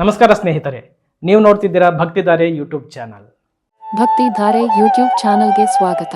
ನಮಸ್ಕಾರ ಸ್ನೇಹಿತರೆ ನೀವು ನೋಡ್ತಿದ್ದೀರಾ ಭಕ್ತಿಧಾರೆ ಯೂಟ್ಯೂಬ್ ಚಾನಲ್. ಭಕ್ತಿ ಧಾರೆ ಯೂಟ್ಯೂಬ್ ಚಾನಲ್ಗೆ ಸ್ವಾಗತ.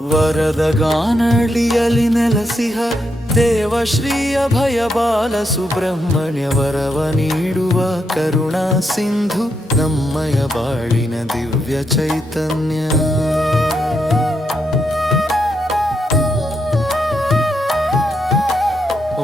ವರದ ಗಾನಳಿಯಲಿ ನೆಲಸಿಹ ದೇವಶ್ರೀಯ ಭಯ ಬಾಲ ಸುಬ್ರಹ್ಮಣ್ಯ ವರವ ನೀಡುವ ಕರುಣಾ ಸಿಂಧು ನಮ್ಮಯ ಬಾಳಿನ ದಿವ್ಯ ಚೈತನ್ಯ.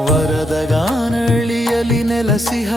ವರದ ಗಾನಳಿಯಲಿ ನೆಲಸಿಹ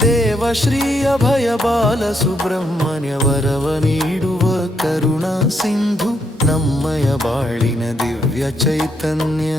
ದೇವಶ್ರೀಯ ಭಯ ಬಾಲ ಸುಬ್ರಹ್ಮಣ್ಯ ವರವ ನೀಡುವ ಕರುಣಾ ಸಿಂಧು ದಿವ್ಯ ಚೈತನ್ಯ.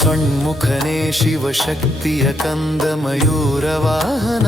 ಸಣ್ಮುಖನೇ ಶಿವಶಕ್ತಿಯ ಕಂದ ಮಯೂರ ವಾಹನ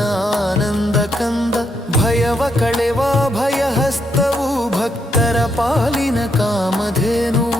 ಆನಂದ ಕಂದ. ಭಯವ ಕಳೆವ ಭಯಹಸ್ತವು ಭಕ್ತರ ಪಾಲಿನ ಕಾಮಧೇನು.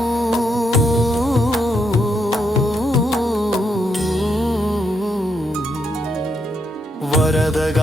ವರದ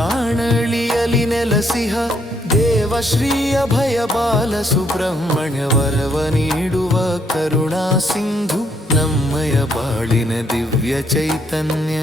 ಗಾಣಳಿಯಲಿ ನೆಲಸಿಹ ದೇವಶ್ರೀಯ ಭಯ ಬಾಲ ಸುಬ್ರಹ್ಮಣ್ಯ ವರವ ನೀಡುವ ಕರುಣಾ ಸಿಂಧು ನಮ್ಮಯ ಬಾಳಿನ ದಿವ್ಯ ಚೈತನ್ಯ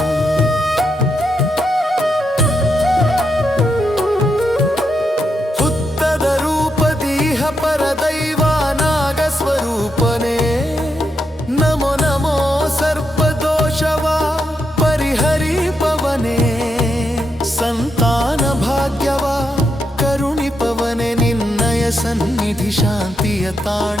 ಸನ್ನಿಧಿ ಶಾಂತಿಯ ತಾಣ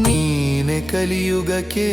ನೀನೆ ಕಲಿಯುಗಕ್ಕೆ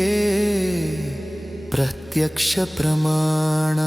ಪ್ರತ್ಯಕ್ಷ ಪ್ರಮಾಣ.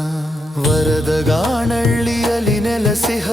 ವರದ ಗಾನಳ್ಳಿಯಲಿ ನೆಲಸಿಹ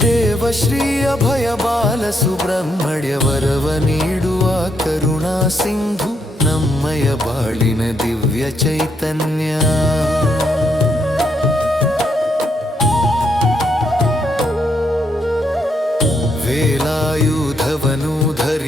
ದೇವಶ್ರೀಯ ಭಯ ಬಾಲ ಸುಬ್ರಹ್ಮಣ್ಯ ವರವ ನೀಡುವ ಕರುಣಾ ಸಿಂಧು ನಮ್ಮಯ ಬಾಳಿನ ದಿವ್ಯ ಚೈತನ್ಯ.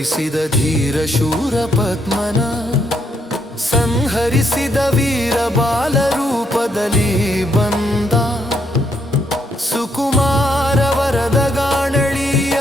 ಧರಿಸಿದ ಧೀರ ಶೂರ ಪದ್ಮನ, ಸಂಹರಿಸಿದ ವೀರ ರೂಪದಲ್ಲಿ ಬಂದ ಸುಕುಮಾರ ವರದ ಗಾಣಳಿಯ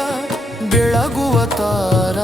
ಬೆಳಗುವ ತಾರ,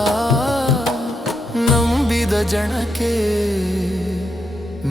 ನಂಬಿದ ಜನಕ್ಕೆ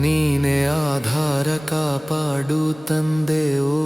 ನೀನೆ ಆಧಾರ ಕಾಪಾಡು ತಂದೆ ಓ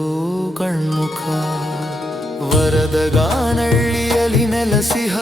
ಕಣ್ಮುಖ. ವರದ ಗಾಣಳ್ಳಿಯಲ್ಲಿ ನೆಲಸಿಹ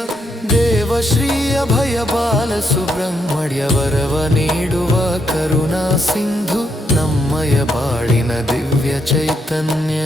ದೇವಶ್ರೀಯ ಭಯ ಬಾಲ ಸುಬ್ರಹ್ಮಣ್ಯ ವರವ ನೀಡುವ ಕರುಣಾ ಸಿಂಧು ನಮ್ಮಯ ಬಾಳಿನ ದಿವ್ಯ ಚೈತನ್ಯ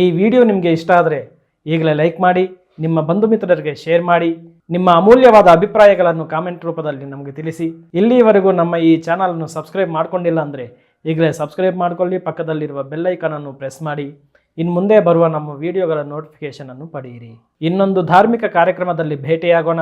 ಈ ವಿಡಿಯೋ ನಿಮಗೆ ಇಷ್ಟ ಆದರೆ ಈಗಲೇ ಲೈಕ್ ಮಾಡಿ, ನಿಮ್ಮ ಬಂಧು ಮಿತ್ರರಿಗೆ ಶೇರ್ ಮಾಡಿ, ನಿಮ್ಮ ಅಮೂಲ್ಯವಾದ ಅಭಿಪ್ರಾಯಗಳನ್ನು ಕಾಮೆಂಟ್ ರೂಪದಲ್ಲಿ ನಮಗೆ ತಿಳಿಸಿ. ಇಲ್ಲಿವರೆಗೂ ನಮ್ಮ ಈ ಚಾನಲನ್ನು ಸಬ್ಸ್ಕ್ರೈಬ್ ಮಾಡ್ಕೊಂಡಿಲ್ಲ ಅಂದರೆ ಈಗಲೇ ಸಬ್ಸ್ಕ್ರೈಬ್ ಮಾಡಿಕೊಳ್ಳಿ, ಪಕ್ಕದಲ್ಲಿರುವ ಬೆಲ್ ಐಕಾನನ್ನು ಪ್ರೆಸ್ ಮಾಡಿ. ಇನ್ನು ಮುಂದೆ ಬರುವ ನಮ್ಮ ವಿಡಿಯೋಗಳ ನೋಟಿಫಿಕೇಶನ್ ಅನ್ನು ಪಡೆಯಿರಿ. ಇನ್ನೊಂದು ಧಾರ್ಮಿಕ ಕಾರ್ಯಕ್ರಮದಲ್ಲಿ ಭೇಟಿಯಾಗೋಣ.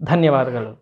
ಧನ್ಯವಾದಗಳು.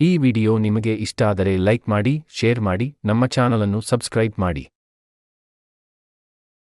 ಈ ವಿಡಿಯೋ ನಿಮಗೆ ಇಷ್ಟ ಆದರೆ ಲೈಕ್ ಮಾಡಿ, ಶೇರ್ ಮಾಡಿ, ನಮ್ಮ ಚಾನಲನ್ನು ಸಬ್ಸ್ಕ್ರೈಬ್ ಮಾಡಿ.